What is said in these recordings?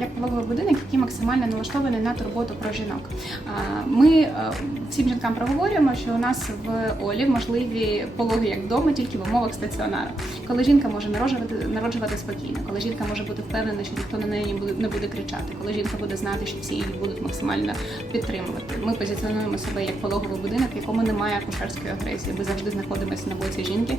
як пологовий будинок, який максимально налаштований на турботу про жінок. Е, Ми е, всім жінкам проговорюємо, що у нас в Олі можливі пологи як вдома, тільки в умовах стаціонару. Коли жінка може народжувати, народжувати спокійно, коли жінка може бути впевнена, що ніхто на неї не буде, кричати, коли жінка буде знати, що всі її будуть максимально підтримувати. Ми позиціонуємо себе як пологовий будинок, в якому немає акушерської агресії. Ми завжди знаходимося на боці жінки.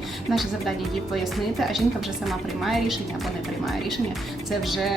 Наше завдання їй пояснити, а жінка вже сама приймає рішення або не приймає рішення. Це вже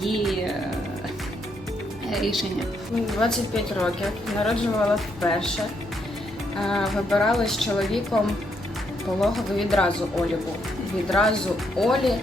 її е, рішення. 25 років, народжувала вперше. Е, Вибирали з чоловіком пологовий відразу Олі. Відразу Олі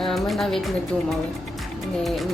е, ми навіть не думали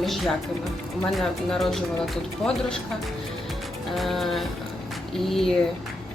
між якими. У мене народжувала тут подружка. І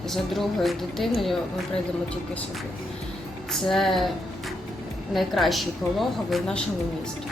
за другою дитиною ми прийдемо тільки сюди. Це найкращий пологовий в нашому місті.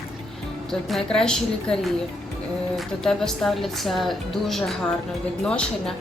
Тут найкращі лікарі, е, до тебе ставляться дуже гарно відношення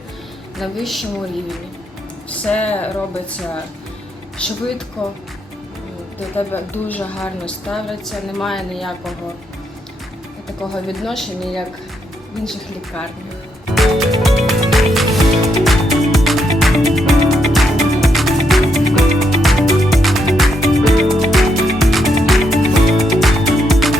на вищому рівні. Все робиться швидко, до тебе дуже гарно ставляться, немає ніякого такого відношення, як в інших лікарнях.